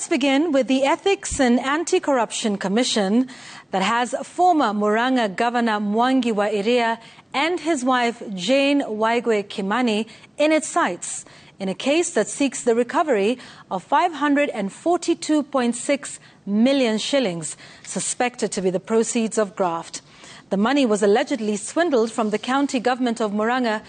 Let's begin with the Ethics and Anti-Corruption Commission that has former Murang'a Governor Mwangi wa Iria and his wife Jane Waigwe Kimani in its sights in a case that seeks the recovery of 542.6 million shillings suspected to be the proceeds of graft. The money was allegedly swindled from the county government of Murang'a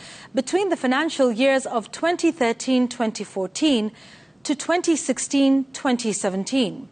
between the financial years of 2013-2014 to 2016-2017.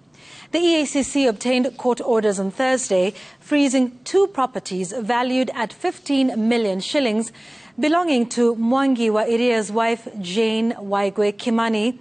The EACC obtained court orders on Thursday freezing two properties valued at 15 million shillings belonging to Mwangi wa Iria's wife Jane Waigwe Kimani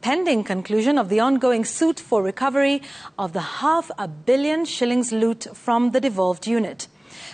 pending conclusion of the ongoing suit for recovery of the half a billion shillings loot from the devolved unit.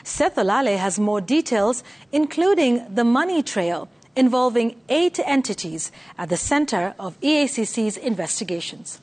Seth Olale has more details, including the money trail involving eight entities at the center of EACC's investigations.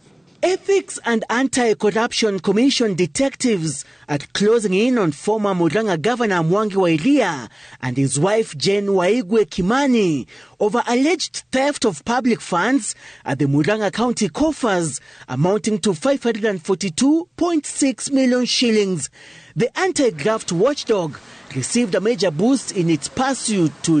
Ethics and Anti-Corruption Commission detectives are closing in on former Murang'a Governor Mwangi wa Iria and his wife Jane Waigwe Kimani over alleged theft of public funds at the Murang'a County coffers amounting to 542.6 million shillings. The anti-graft watchdog received a major boost in its pursuit to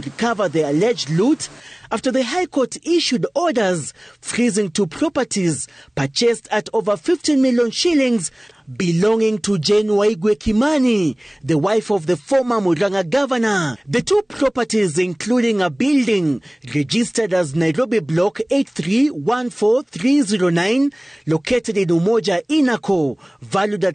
recover the alleged loot after the High Court issued orders freezing two properties purchased at over 15 million shillings belonging to Jane Waigwe Kimani, the wife of the former Murang'a governor. The two properties, including a building registered as Nairobi Block 8314309, located in Umoja Innercore, valued at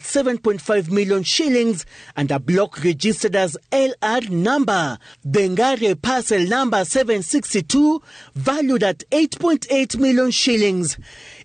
7.5 million shillings, and a block registered as LR number, Bengare parcel number 762, valued at 8.8 million shillings.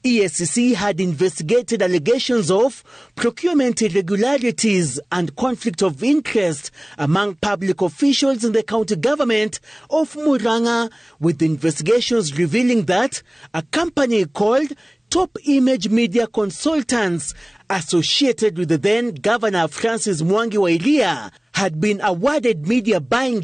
EACC had investigated allegations of procurement irregularities and conflict of interest among public officials in the county government of Murang'a, with investigations revealing that a company called Top Image Media Consultants associated with the then Governor Francis Mwangi wa Iria had been awarded media buying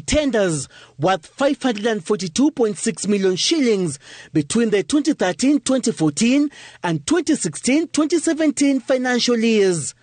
tenders worth 542.6 million shillings between the 2013-2014 and 2016-2017 financial years.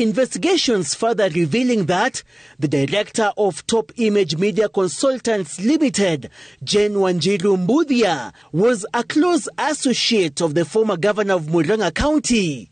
Investigations further revealing that the director of Top Image Media Consultants Limited, Jane Wanjiru Mbudhia, was a close associate of the former governor of Murang'a County,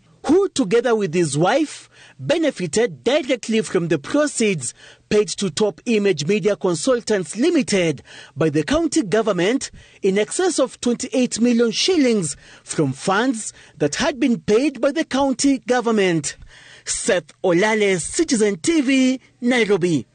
together with his wife, benefited directly from the proceeds paid to Top Image Media Consultants Limited by the county government in excess of 28 million shillings from funds that had been paid by the county government. Seth Olale, Citizen TV, Nairobi.